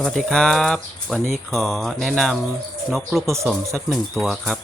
สวัสดีครับ วันนี้ขอแนะนำนกลูกผสมสักหนึ่งตัวครับ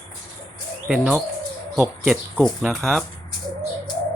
เป็นนก 6-7 กุกนะครับ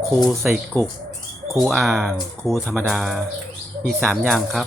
คูใส่กุก คูอ่าง คูธรรมดา มี 3 อย่างครับ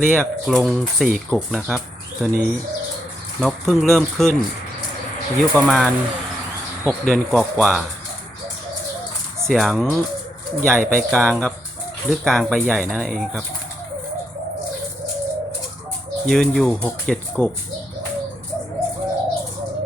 เรียกลง 4 กุกนะครับ ตัวนี้นกเพิ่งเริ่มขึ้นอายุประมาณ 6 เดือนกว่าๆเสียงใหญ่ไปกลางครับ หรือกลางไปใหญ่นั่นเองครับ ยืนอยู่หกเจ็ดกุก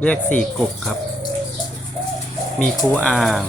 เรียกสี่กุกครับ มีครูอ่าง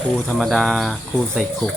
ครูธรรมดาครูใส่กุก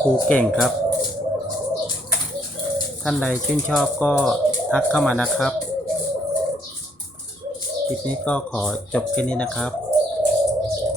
ครูเก่งครับ ท่านใดชื่นชอบก็ทักเข้ามานะครับคลิปนี้ก็ขอจบแค่นี้นะครับ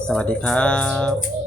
สวัสดีครับ